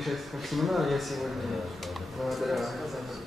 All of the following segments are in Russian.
участникам семинара. Я сегодня, благодаря организаторам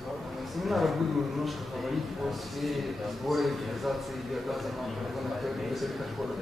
семинара, буду немножко говорить о сфере сбора и утилизации биогаза на отходов.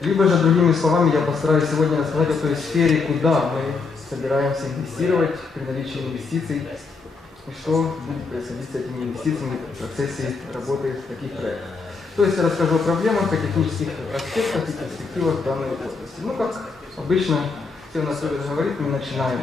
Либо же, другими словами, я постараюсь сегодня рассказать о той сфере, куда мы собираемся инвестировать при наличии инвестиций и что будет происходить с этими инвестициями в процессе работы таких проектов. То есть я расскажу о проблемах, о технических аспектах и перспективах данной области. Ну, как обычно, у нас любят говорить, мы начинаем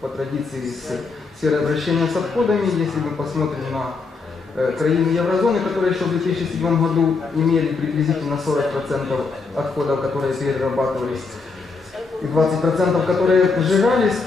по традиции с сферы обращения с отходами. Если мы посмотрим на э, краины еврозоны, которые еще в 2007 году имели приблизительно 40% отходов, которые перерабатывались, и 20%, которые сжигались,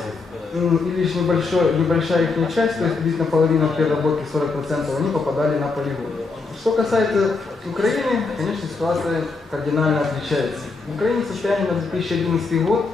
и лишь небольшой, небольшая их часть, то есть приблизительно половина переработки, 40%, они попадали на полигон. Что касается Украины, конечно, ситуация кардинально отличается. В Украине состояние на 2011 год,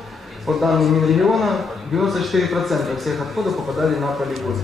по данным Минрегиона, 94% всех отходов попадали на полигоны.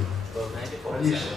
Лишь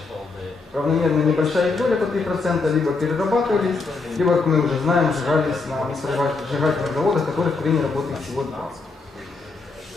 равномерно небольшая доля по 3%, либо перерабатывались, либо, как мы уже знаем, сжигались на сжигательных заводах, которых в Украине работает всего два.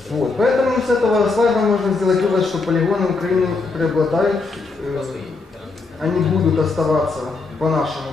Вот. Поэтому с этого слайда можно сделать вывод, что полигоны Украины преобладают, э, они будут оставаться по нашему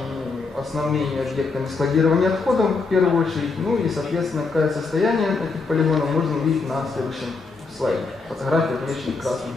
основными объектами складирования отходов в первую очередь. Ну и, соответственно, какое состояние этих полигонов можно увидеть на следующем слайде. Фотография, конечно, красной,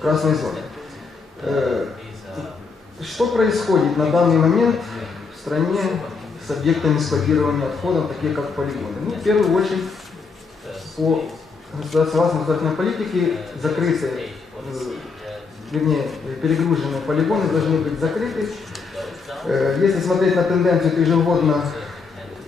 красной зоны. Э, что происходит на данный момент в стране с объектами складирования отходов, такие как полигоны? Ну, в первую очередь, по согласно государственной политике, закрытые, э, вернее, перегруженные полигоны должны быть закрыты если смотреть на тенденцию ежегодно,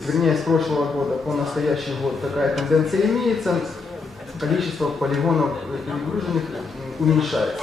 вернее с прошлого года по настоящий год, такая тенденция имеется, количество полигонов перегруженных уменьшается.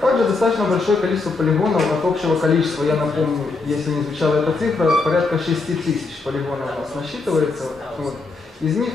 Также достаточно большое количество полигонов от общего количества, я напомню, если не звучала эта цифра, порядка 6 тысяч полигонов у нас насчитывается. Вот. Из них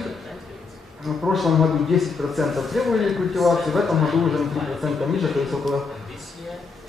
в прошлом году 10% требовали культивации, в этом году уже на 3% ниже, то есть около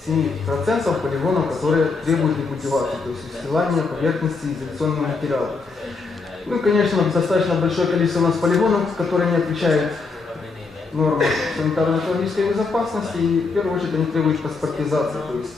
7% полигонов, которые требуют рекультивации, то есть устилания поверхности изоляционного материала. Ну и, конечно, достаточно большое количество у нас полигонов, которые не отвечают нормам санитарно-экологической безопасности, и в первую очередь они требуют паспортизации, то есть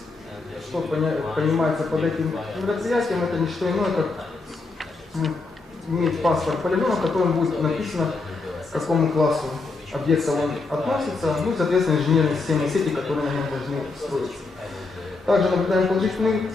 что понимается под этим мероприятием, это не что иное, как ну, иметь паспорт полигона, в котором будет написано, к какому классу объекта он относится, ну и, соответственно, инженерные системы сети, которые на нем должны строиться. Также наблюдаем положительную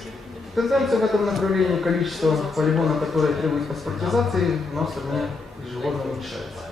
тенденцию в этом направлении. Количество полигонов, которые требуют паспортизации, у нас в ежегодно уменьшается.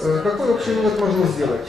Э, какой общий вывод можно сделать?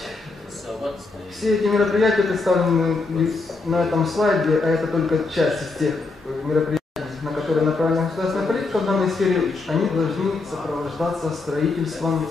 Все эти мероприятия представлены на этом слайде, а это только часть из тех э, мероприятий, на которые направлена государственная политика в данной сфере, они должны сопровождаться строительством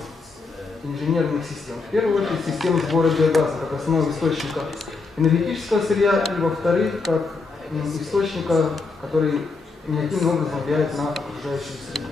инженерных систем. В первую очередь систему сбора биогаза как основного источника энергетического сырья, и во-вторых, как источника, который негативным образом влияет на окружающую среду.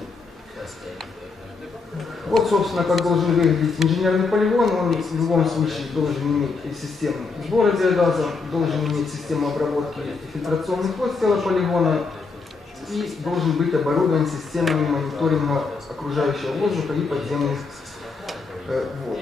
Вот, собственно, как должен выглядеть инженерный полигон. Он в любом случае должен иметь систему сбора биогаза, должен иметь систему обработки фильтрационных вод тела полигона и должен быть оборудован системами мониторинга окружающего воздуха и подземных вот.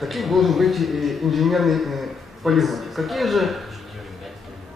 Таким должен быть инженерный э, полигон. Какие же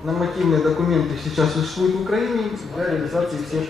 нормативные документы сейчас существуют в Украине для реализации всех,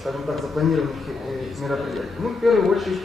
скажем так, запланированных э, мероприятий? Ну, в первую очередь,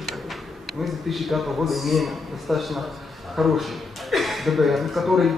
мы с 2005 года имеем достаточно хороший ДБР, который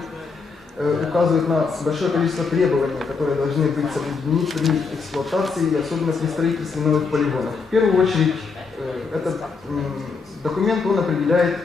указывает на большое количество требований, которые должны быть соблюдены при эксплуатации, особенно при строительстве новых полигонов. В первую очередь, Э, этот документ он определяет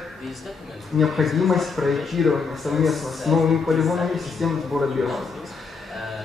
необходимость проектирования совместно с новыми полигонами системы сбора биомассы.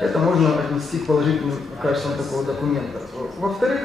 Это можно отнести к положительным качествам такого документа. Во-вторых,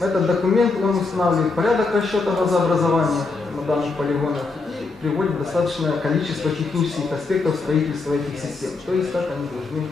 этот документ он устанавливает порядок расчета газообразования на данных полигонах и приводит достаточное количество технических аспектов строительства этих систем, то есть как они должны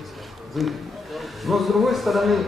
выглядеть. Но с другой стороны,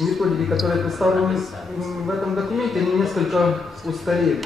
методики, которые представлены в этом документе, они несколько устарели.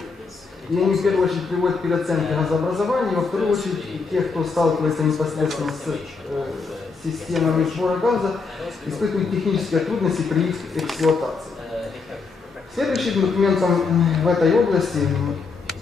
И они в первую очередь приводят к переоценке газообразования, во вторую очередь тех, кто сталкивается непосредственно с э, системами сбора газа, испытывают технические трудности при их эксплуатации. Следующим документом в этой области,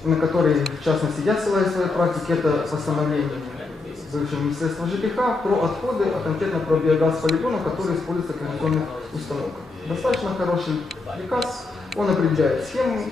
на который, в частности, я ссылаюсь в своей практике, это постановление бывшего Министерства ЖКХ про отходы, а конкретно про биогаз полигона, который используется в коммуникационных установках. Достаточно хороший приказ, он определяет схему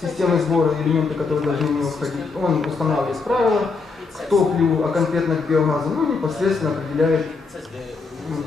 системы сбора, элементы, которые должны в него входить. Он устанавливает правила к топливу, а конкретно к биогазу, ну непосредственно определяет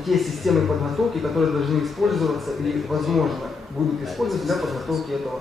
те системы подготовки, которые должны использоваться или, возможно, будут использоваться для подготовки этого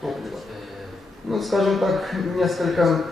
топлива. Ну, скажем так, несколько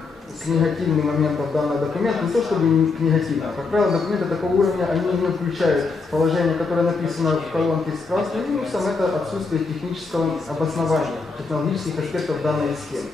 негативных моментов данного документа, не то чтобы негативно, а, как правило, документы такого уровня, они не включают положение, которое написано в колонке с красным минусом, это отсутствие технического обоснования, технологических аспектов данной схемы.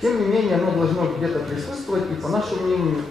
Тем не менее, оно должно где-то присутствовать, и по нашему мнению,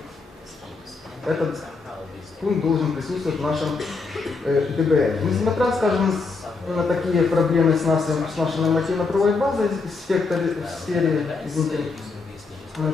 этот пункт должен присутствовать в нашем э, ДБР. Несмотря, скажем, на такие проблемы с, нашим, с нашей нормативно-правовой базой в, сфере, в сфере извините,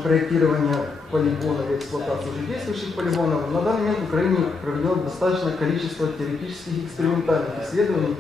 проектирования полигонов и эксплуатации уже действующих полигонов, на данный момент в Украине проведено достаточное количество теоретических экспериментальных исследований,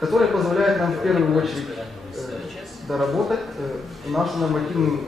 которые позволяют нам в первую очередь э, доработать э, нашу нормативную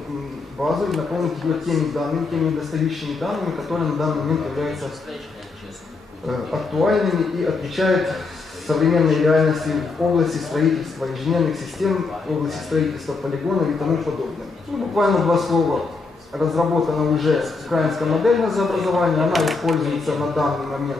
базу и наполнить ее теми данными, теми достающими данными, которые на данный момент являются Э, актуальными и отвечают современной реальности в области строительства инженерных систем, в области строительства полигонов и тому подобное. Ну, буквально два слова. Разработана уже украинская модель газообразования, она используется на данный момент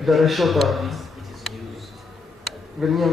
для расчета, вернее,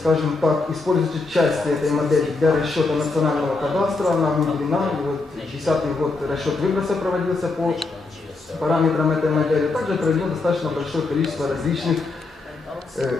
скажем так, используется части этой модели для расчета национального кадастра, она внедрена, вот 10 год расчет выброса проводился по параметрам этой модели. Также проведено достаточно большое количество различных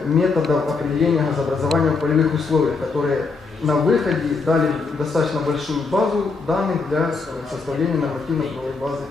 методов определения газообразования в полевых условиях, которые на выходе дали достаточно большую базу данных для составления нормативной правовой базы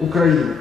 Украины.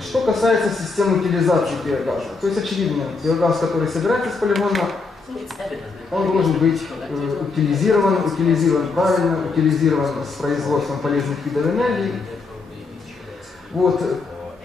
Что касается системы утилизации биогаза, то есть очевидно, биогаз, который собирается с полигона, он должен быть э, утилизирован, утилизирован правильно, утилизирован с производством полезных видов энергии вот.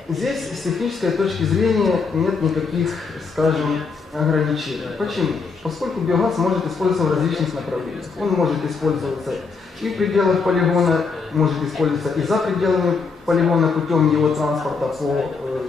Здесь с технической точки зрения нет никаких, скажем, ограничений. Почему? Поскольку биогаз может использоваться в различных направлениях. Он может использоваться и в пределах полигона, может использоваться и за пределами полигона путем его транспорта по э,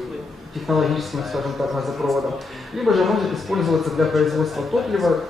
технологическим, скажем так, газопроводам, либо же может использоваться для производства топлива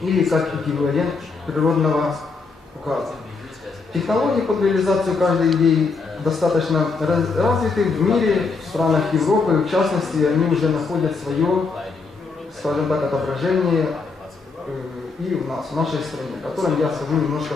или как эквивалент природного газа. Технологии под реализацию каждой идеи достаточно развиты в мире, в странах Европы, в частности, они уже находят свое, скажем так, отображение э, и у нас, в нашей стране, о котором я скажу немножко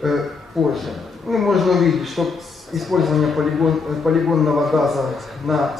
э, позже. Ну, можно увидеть, что использование полигон, полигонного газа на,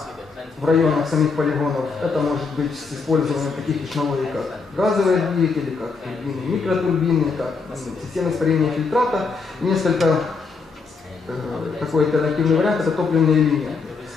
в районах самих полигонов, это может быть с использованием таких технологий, как газовые двигатели, как турбины, микротурбины, как системы испарения фильтрата, несколько Э, такой альтернативный вариант, это топливные линии.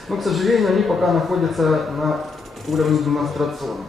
Но, к сожалению, они пока находятся на уровне демонстрационном.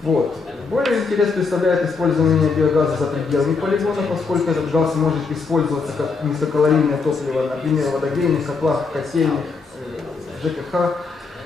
Вот. Более интерес представляет использование биогаза за пределами полигона, поскольку этот газ может использоваться как низкокалорийное топливо, например, в водогрейных котлах, котельных, э, ЖКХ,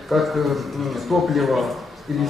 как э, топливо или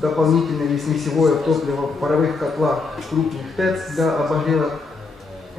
дополнительное смесевое топливо в паровых котлах крупных ТЭЦ для обогрева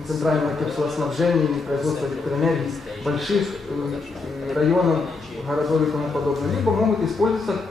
центрального теплоснабжения и производства электроэнергии больших э, районов, городов и тому подобное, либо могут использоваться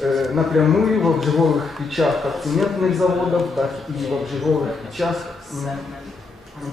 э, напрямую в обжиговых печах как цементных заводов, так и в обжиговых печах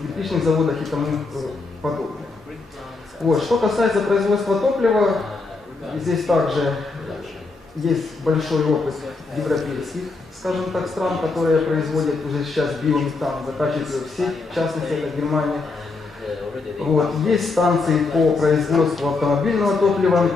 кирпичных заводах и тому э, подобное. Вот. Что касается производства топлива, здесь также есть большой опыт европейских скажем так, стран, которые производят уже сейчас биометан, закачивают все, в частности, это Германия. Вот. Есть станции по производству автомобильного топлива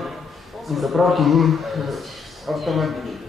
и заправки ним э, автомобилей.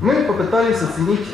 Мы попытались оценить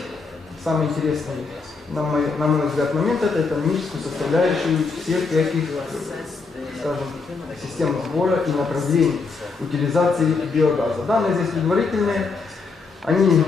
самый интересный, на мой, на мой взгляд, момент, это экономическую составляющую всех этих, скажем, систем сбора и направлений утилизации биогаза. Данные здесь предварительные, они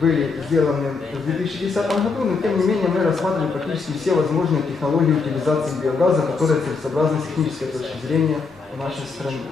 были сделаны в 2010 году, но тем не менее мы рассматривали практически все возможные технологии утилизации биогаза, которые целесообразны с технической точки зрения в нашей стране.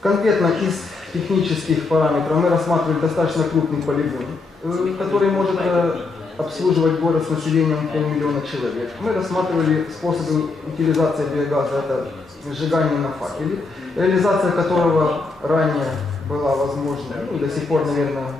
Конкретно из технических параметров мы рассматривали достаточно крупный полигон, э, который может э, обслуживать город с населением полмиллиона человек. Мы рассматривали способы утилизации биогаза, это сжигание на факеле, реализация которого ранее была возможна, ну, до сих пор, наверное,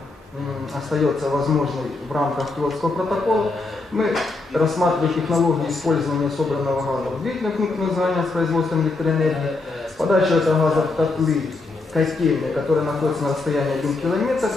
остается возможной в рамках Киотского протокола. Мы рассматриваем технологии использования собранного газа в длительных внутренних зданиях с производством электроэнергии, подачу этого газа в котлы котельные, которые находятся на расстоянии 1 километр,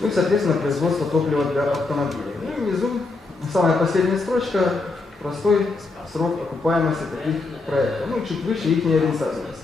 ну и, соответственно, производство топлива для автомобилей. Ну и внизу самая последняя строчка, простой срок окупаемости таких проектов, ну чуть выше их рентабельность.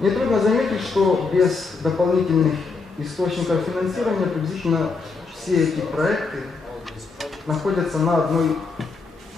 Нетрудно заметить, что без дополнительных источников финансирования приблизительно все эти проекты находятся на одной,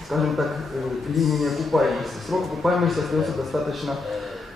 скажем так, э, линии окупаемости. Срок окупаемости остается достаточно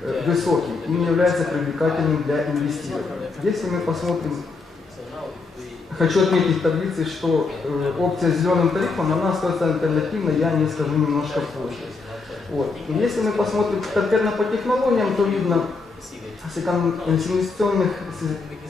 э, высоким и не является привлекательным для инвестирования. Если мы посмотрим, хочу отметить в таблице, что э, опция с зеленым тарифом, она остается альтернативной, я не скажу немножко позже. Вот. Если мы посмотрим конкретно по технологиям, то видно, с инвестиционных,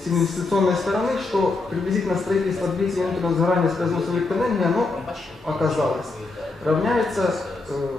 с инвестиционной стороны, что приблизительно строительство двигателя внутреннего сгорания с производством электроэнергии, оно оказалось, равняется э,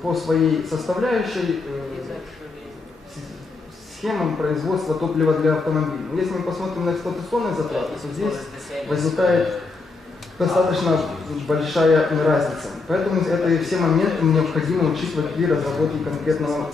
по своей составляющей э, схемам производства топлива для автомобилей. Но если мы посмотрим на эксплуатационные затраты, то здесь возникает достаточно большая разница. Поэтому это все моменты необходимо учитывать при разработке конкретного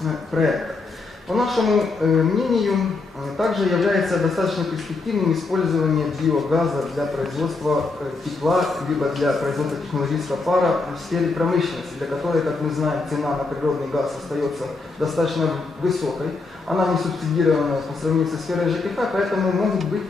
э, проекта. По нашему э, мнению, э, также является достаточно перспективным использование биогаза для производства э, тепла, либо для производства технологического пара в сфере промышленности, для которой, как мы знаем, цена на природный газ остается достаточно высокой. Она не субсидирована по сравнению со сферой ЖКХ, поэтому могут быть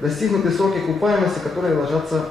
достигнуты сроки окупаемости, которые ложатся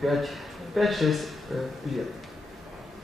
в 5-6 лет.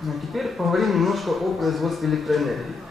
Но ну, теперь поговорим немножко о производстве электроэнергии.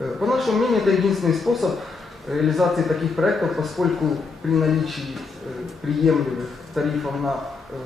Э, по нашему мнению, это единственный способ реализации таких проектов, поскольку при наличии э, приемлемых тарифов на э,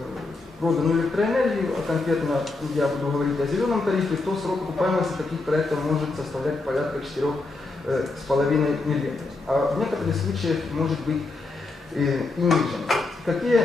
проданную электроэнергию, а конкретно я буду говорить о зеленом тарифе, то срок окупаемости таких проектов может составлять порядка 4,5 миллионов. А в некоторых случаях может быть и ниже. Какие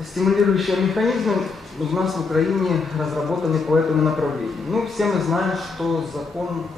стимулирующие механизмы у нас в Украине разработаны по этому направлению? Ну, все мы знаем, что закон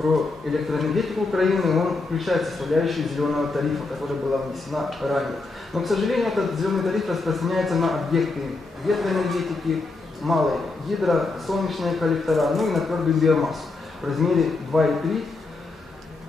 про электроэнергетику Украины, он включает составляющую зеленого тарифа, которая была внесена ранее. Но, к сожалению, этот зеленый тариф распространяется на объекты ветроэнергетики, малой гидро, солнечные коллектора, ну и на твердую биомассу в размере 2,3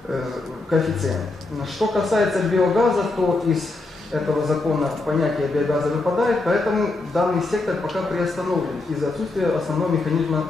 э, коэффициент. Что касается биогаза, то из этого закона понятие биогаза выпадает, поэтому данный сектор пока приостановлен из-за отсутствия основного механизма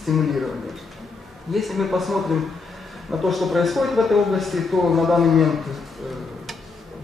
стимулирования. Если мы посмотрим на то, что происходит в этой области, то на данный момент э,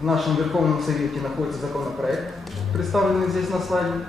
в нашем Верховном Совете находится законопроект, представленный здесь на слайде,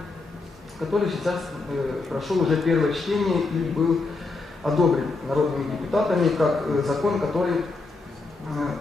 который сейчас э, прошел уже первое чтение и был одобрен народными депутатами как э, закон, который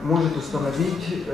может установить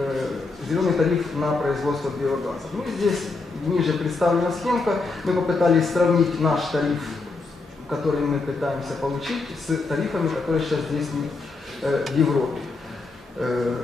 зеленый тариф на производство биогаза. Ну и здесь ниже представлена схемка. Мы попытались сравнить наш тариф которые мы пытаемся получить, с тарифами, которые сейчас действуют э, в Европе. Э,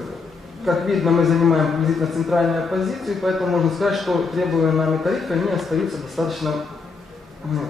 как видно, мы занимаем приблизительно центральную позицию, поэтому можно сказать, что требуемые нами тарифы, они остаются достаточно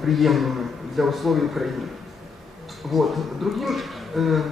приемлемыми для условий Украины. Вот. Другим э,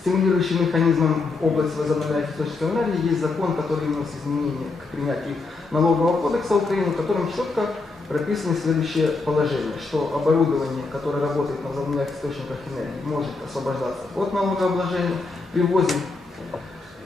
стимулирующим механизмом в области возобновляемых источников энергии есть закон, который внес изменения к принятию налогового кодекса Украины, в котором четко прописаны следующее положение, что оборудование, которое работает на возобновляемых источниках энергии, может освобождаться от налогообложения. При ввозе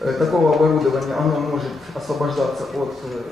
э, такого оборудования оно может освобождаться от э,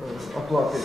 э оплаты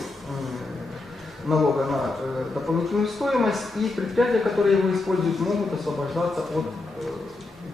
налога на дополнительную стоимость, и предприятия, которые его используют, могут освобождаться от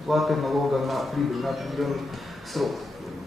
уплаты налога на прибыль на определенный срок.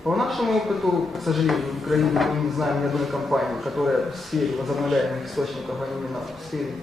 По нашему опыту, к сожалению, в Украине мы не знаем ни одной компании, которая в сфере возобновляемых источников, а именно в сфере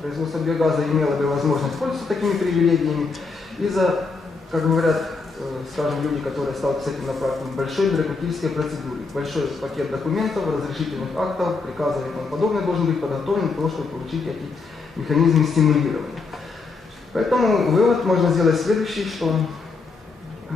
производства биогаза имела бы возможность пользоваться такими привилегиями. Из-за, как говорят, э, скажем, люди, которые сталкиваются с этим на практике, большой бюрократической процедуры, большой пакет документов, разрешительных актов, приказов и тому подобное должен быть подготовлен для того, чтобы получить эти механизмы стимулирования. Поэтому вывод можно сделать следующий, что Э,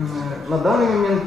На данный момент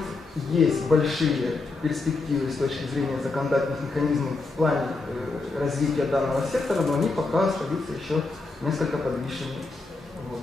есть большие перспективы с точки зрения законодательных механизмов в плане э, развития данного сектора, но они пока остаются еще несколько подвешенными. Вот.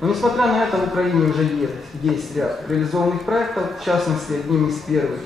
Но несмотря на это, в Украине уже есть, есть ряд реализованных проектов, в частности, одним из первых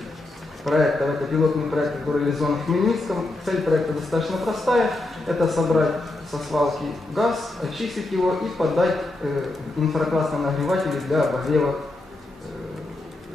проектов, это пилотный проект, который реализован в Хмельницком. Цель проекта достаточно простая, это собрать со свалки газ, очистить его и подать э, инфракрасные нагреватели для обогрева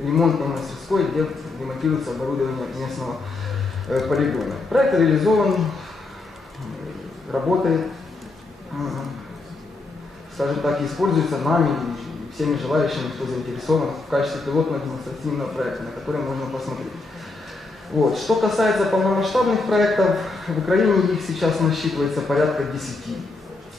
ремонтной мастерской, где ремонтируется оборудование местного э, полигона. Проект реализован, э, работает, скажем так, используется нами и всеми желающими, кто заинтересован в качестве пилотного демонстративного проекта, на который можно посмотреть. Вот. Что касается полномасштабных проектов, в Украине их сейчас насчитывается порядка 10.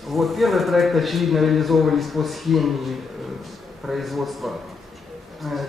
Вот. Первые проекты, очевидно, реализовывались по схеме э, производства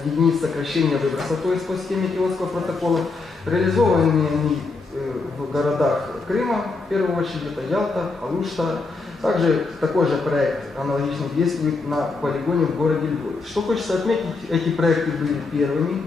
единиц сокращения выброса, то по схеме Киотского протокола. Реализованы они э, в городах Крыма, в первую очередь, это Ялта, Алушта. Также такой же проект аналогично действует на полигоне в городе Львов. Что хочется отметить, эти проекты были первыми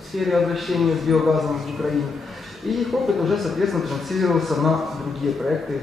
в сфере обращения с биогазом в Украине. И их опыт уже, соответственно, транслировался на другие проекты,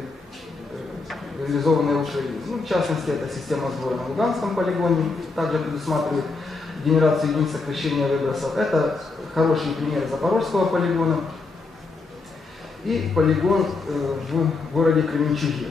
э, реализованные в Украине. Ну, в частности, это система сбора на Луганском полигоне, также предусматривает генерацию единиц сокращения выбросов. Это хороший пример Запорожского полигона и полигон э, в городе Кременчуге.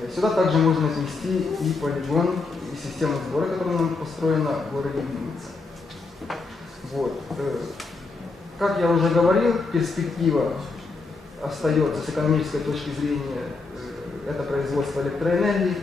Э, Сюда также можно отнести и полигон, и систему сбора, которая нам построена в городе Винница. Вот. э, Как я уже говорил, перспектива остается с экономической точки зрения, это производство электроэнергии.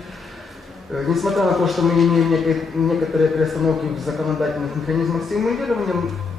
Э, Несмотря на то, что мы имеем некоторые приостановки в законодательных механизмах стимулирования,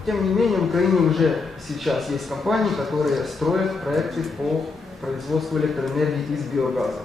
тем не менее в Украине уже сейчас есть компании, которые строят проекты по производству электроэнергии из биогаза.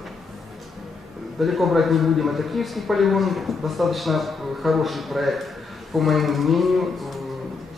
Далеко брать не будем, это Киевский полигон, достаточно э, хороший проект, по моему мнению. Э,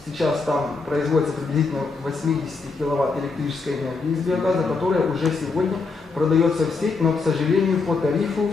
Сейчас там производится приблизительно 80 киловатт электрической энергии из биогаза, которая уже сегодня продается в сеть, но, к сожалению, по тарифу,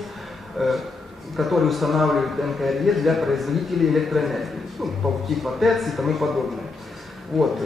который устанавливает НКРЕ для производителей электроэнергии, ну, типа ТЭЦ и тому подобное. Вот.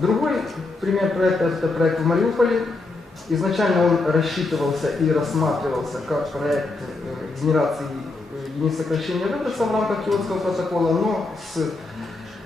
Другой пример проекта – это проект в Мариуполе. Изначально он рассчитывался и рассматривался как проект э, генерации единиц сокращения выброса в рамках Киотского протокола, но с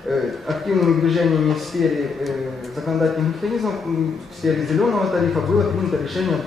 э, активными движениями в сфере э, законодательных механизмов, в сфере зеленого тарифа было принято решение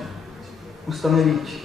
установить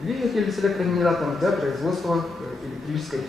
э, двигатель с электрогенератором для производства э, электрической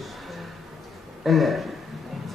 энергии.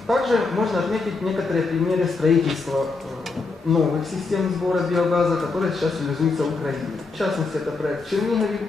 Также можно отметить некоторые примеры строительства э, новых систем сбора биогаза, которые сейчас реализуются в Украине. В частности, это проект Чернигове.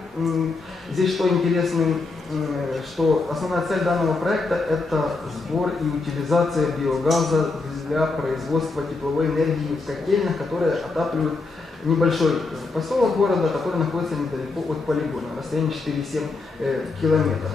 Здесь что интересно, м, что основная цель данного проекта – это сбор и утилизация биогаза для производства тепловой энергии в котельных, которые отапливают небольшой э, поселок города, который находится недалеко от полигона, на расстоянии 4,7 э, километра.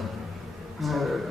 Э,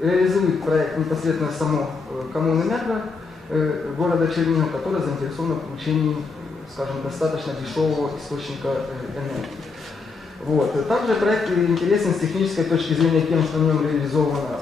реализует проект непосредственно само Коммунэнерго э, города Чернигов, которая заинтересована в получении, скажем, достаточно дешевого источника энергии. Вот. Также проект интересен с технической точки зрения тем, что в нем реализована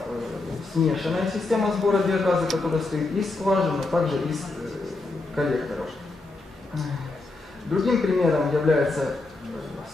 смешанная система сбора биогаза, которая стоит из скважин, а также из коллекторов. Другим примером является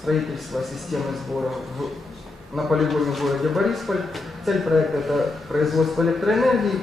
строительство системы сбора в- на полигоне в городе Борисполь. Цель проекта – это производство электроэнергии.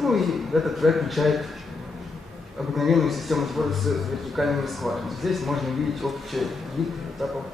Ну и этот проект включает обыкновенную систему сбора с вертикальными скважинами. Здесь можно увидеть общий вид этапов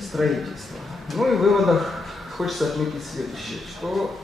строительства. Ну и в выводах хочется отметить следующее, что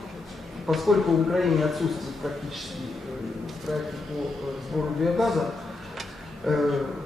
поскольку в Украине отсутствуют практически э, проекты по э, сбору биогаза,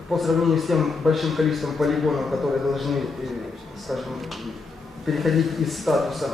по сравнению с тем большим количеством полигонов, которые должны, э, скажем, переходить из статуса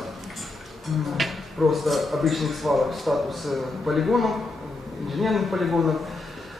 просто обычных свалок в статус э, полигонов, э, инженерных полигонов,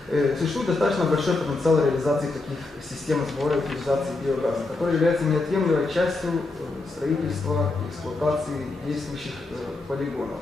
э, существует достаточно большой потенциал реализации таких систем сбора и утилизации биогаза, который является неотъемлемой частью э, строительства и эксплуатации действующих э, полигонов.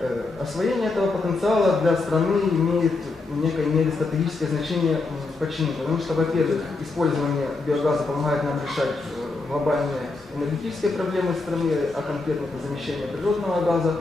Э, Освоение этого потенциала для страны имеет в некой мере стратегическое значение. Почему? Потому что, во-первых, использование биогаза помогает нам решать э, глобальные энергетические проблемы страны, а конкретно это замещение природного газа.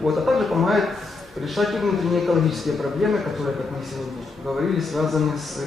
Вот, а также помогает решать и внутренние экологические проблемы, которые, как мы сегодня говорили, связаны с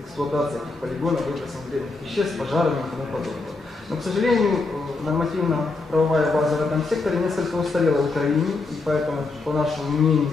эксплуатацией этих полигонов, выбросом вредных веществ, пожарами и тому подобное. Но, к сожалению, э, нормативно-правовая база в этом секторе несколько устарела в Украине, и поэтому, по нашему мнению,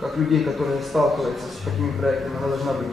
как людей, которые сталкиваются с такими проектами, она должна быть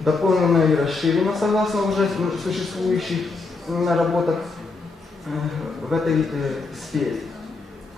дополнена и расширена согласно уже существующих наработок э, в этой э, сфере.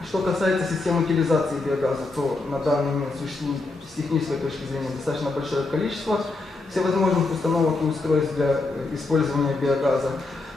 Что касается систем утилизации биогаза, то на данный момент существует с технической точки зрения достаточно большое количество всевозможных установок и устройств для использования биогаза.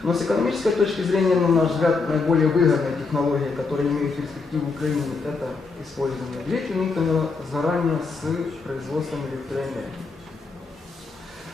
Но с экономической точки зрения, на наш взгляд, наиболее выгодная технология, которая имеет перспективу в Украине, это использование длительного сгорания с производством электроэнергии.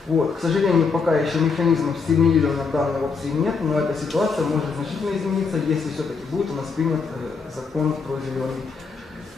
Вот. К сожалению, пока еще механизмов стимулирования данной опции нет, но эта ситуация может значительно измениться, если все-таки будет у нас принят э, закон про зеленый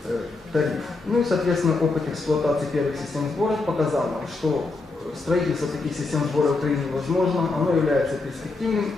э, тариф. Ну и, соответственно, опыт эксплуатации первых систем сбора показал нам, что строительство таких систем сбора в Украине возможно, оно является перспективным.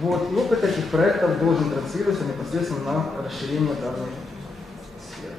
Вот. И опыт этих проектов должен транслироваться непосредственно на расширение данной сферы.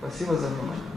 Спасибо за внимание.